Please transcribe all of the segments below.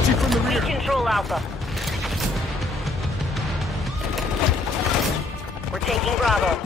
From the rear. We control Alpha. We're taking Bravo.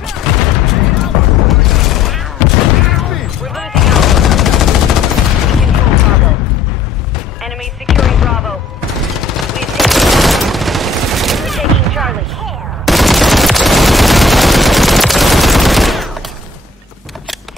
We're losing Alpha. We're taking Charlie.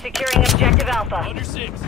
Securing objective Alpha.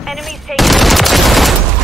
Enemies taking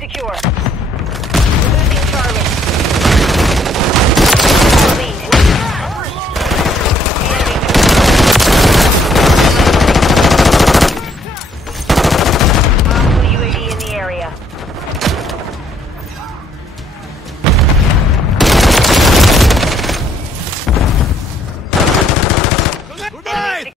secure.